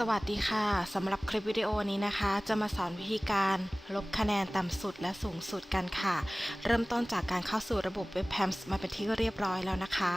สวัสดีค่ะ สำหรับคลิปวิดีโอนี้นะคะ จะมาสอนวิธีการลบคะแนนต่ำสุดและสูงสุดกันค่ะ เริ่มต้นจากการเข้าสู่ระบบ w e b p a m s มาเป็นที่เรียบร้อยแล้วนะคะ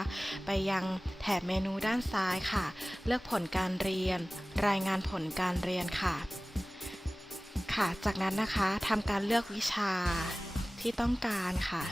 ไปยังแถบเมนูด้านซ้ายค่ะ เลือกผลการเรียน รายงานผลการเรียนค่ะ ค่ะ จากนั้นนะคะทำการเลือกวิชาที่ต้องการค่ะ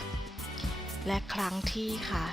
และครั้งที่ค่ะ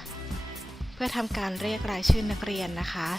เพื่อทำการเรียกรายชื่อนักเรียนนะคะ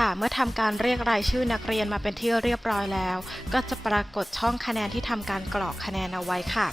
ค่ะ เมื่อทำการเรียกรายชื่อนักเรียนมาเป็นที่เรียบร้อยแล้ว ก็จะปรากฏช่องคะแนนที่ทำการกรอกคะแนนเอาไว้ค่ะ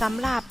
สำหรับ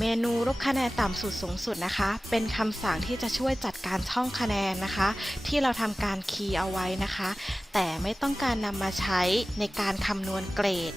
เมนูลบคะแนนต่ำสุดสูงสุดนะคะ เป็นคำสั่งที่จะช่วยจัดการช่องคะแนนนะคะ ที่เราทำการคีย์เอาไว้นะคะ แต่ไม่ต้องการนำมาใช้ในการคำนวณเกรด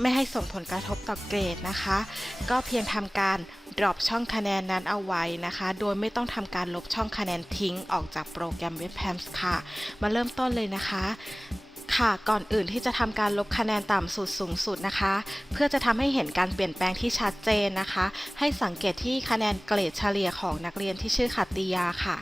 ไม่ให้ส่งผลกระทบต่อเกรดนะคะ ก็เพียงทำการ ดรอปช่องคะแนนนั้นเอาไว้นะคะ โดยไม่ต้องทำการลบช่องคะแนนทิ้งออกจากโปรแกรม w e b p a m s ค่ะ มาเริ่มต้นเลยนะคะ ค่ะก่อนอื่นที่จะทำการลบคะแนนต่ำสุดสูงสุดนะคะ เพื่อจะทำให้เห็นการเปลี่ยนแปลงที่ชัดเจนนะคะ ให้สังเกตที่คะแนนเกรดเฉลี่ยของนักเรียนที่ชื่อขัตติยาค่ะ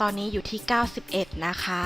ตอนนี้อยู่ที่ 91 นะคะ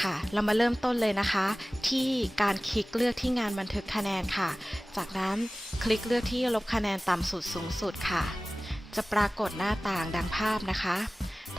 ค่ะ เรามาเริ่มต้นเลยนะคะ ที่การคลิกเลือกที่งานบันทึกคะแนนค่ะ จากนั้นคลิกเลือกที่ลบคะแนนต่ำสุดสูงสุดค่ะ จะปรากฏหน้าต่างดังภาพนะคะ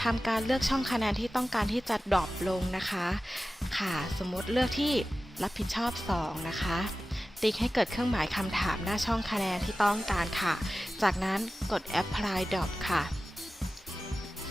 ทำการเลือกช่องคะแนนที่ต้องการที่จะดรอปลงนะคะ ค่ะ สมมติเลือกที่รับผิดชอบ 2 นะคะ ติ๊กให้เกิดเครื่องหมายคำถามหน้าช่องคะแนนที่ต้องการค่ะ จากนั้นกด apply drop ค่ะ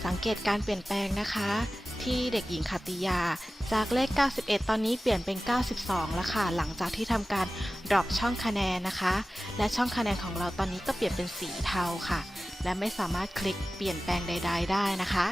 สังเกตการเปลี่ยนแปลงนะคะ ที่เด็กหญิงคติยา จากเลข 91 ตอนนี้เปลี่ยนเป็น 92 แล้วค่ะ หลังจากที่ทำการ drop ช่องคะแนนนะคะ และช่องคะแนนของเราตอนนี้ก็เปลี่ยนเป็นสีเทาค่ะ และไม่สามารถคลิกเปลี่ยนแปลงใด ๆ ได้นะคะ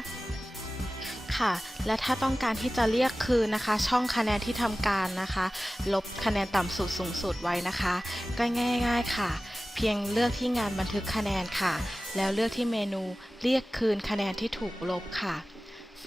ค่ะ และถ้าต้องการที่จะเรียกคืนนะคะ ช่องคะแนนที่ทำการนะคะ ลบคะแนนต่ำสุดสูงสุดไว้นะคะ ก็ง่าย ๆค่ะ เพียงเลือกที่งานบันทึกคะแนนค่ะ แล้วเลือกที่เมนูเรียกคืนคะแนนที่ถูกลบค่ะ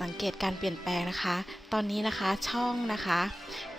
สังเกตการเปลี่ยนแปลงนะคะ ตอนนี้นะคะช่องนะคะ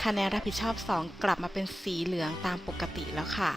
คะแนนรับผิดชอบ 2 กลับมาเป็นสีเหลืองตามปกติแล้วค่ะ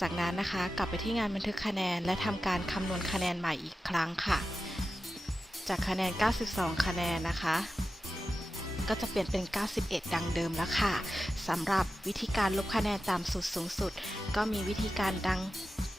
จากนั้นนะคะ กลับไปที่งานบันทึกคะแนน และทำการคำนวณคะแนนใหม่อีกครั้งค่ะ จากคะแนน 92 คะแนนนะคะ ก็จะเปลี่ยนเป็น 91 ดังเดิมแล้วค่ะสำหรับวิธีการลบคะแนนตามสุดสูงสุด ก็มีวิธีการดัง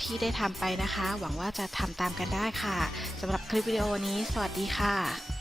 ที่ได้ทำไปนะคะ หวังว่าจะทำตามกันได้ค่ะสำหรับคลิปวิดีโอนี้ สวัสดีค่ะ